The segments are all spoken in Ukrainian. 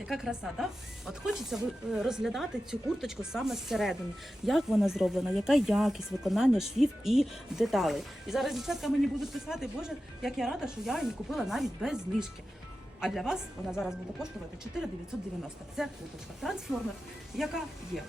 Яка краса, так? От хочеться е, розглядати цю курточку саме зсередини. Як вона зроблена, яка якість виконання швів і деталей. І зараз дівчатка мені будуть писати, боже, як я рада, що я її купила навіть без знижки. А для вас вона зараз буде коштувати 4990. Це курточка трансформер, яка є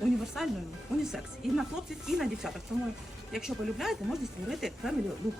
універсальною, унісекс і на хлопців, і на дівчаток. Тому, якщо полюбляєте, можна створити family look.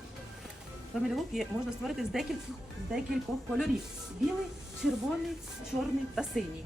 Є, можна створити з декількох, з декількох кольорів: білий, червоний, чорний та синій.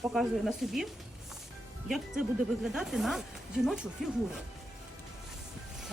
Показую на собі, як це буде виглядати на жіночу фігуру.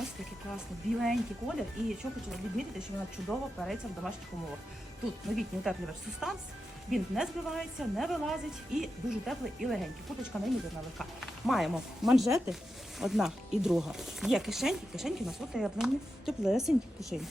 Ось такий класний біленький колір. І що хочу відмітити, що вона чудово переться в домашніх умовах. Тут новітній утеплювач сустанс, він не збивається, не вилазить і дуже теплий і легенький. Куточка неймовірно легка. Маємо манжети, одна і друга. Є кишеньки, кишеньки у нас утеплені, теплесенькі кишеньки.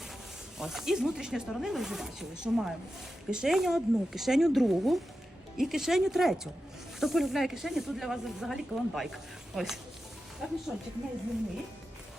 Ось. І з внутрішньої сторони ми вже бачили, що маємо кишеню одну, кишеню другу і кишеню третю. Хто полюбляє кишені, тут для вас взагалі коломбайк. Ось. Капюшончик не знімний,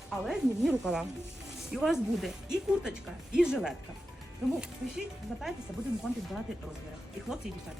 але знімні рукава. І у вас буде і курточка, і жилетка. Тому пишіть, звертайтеся, будемо вам підбирати розміри. І хлопці, і дівчата.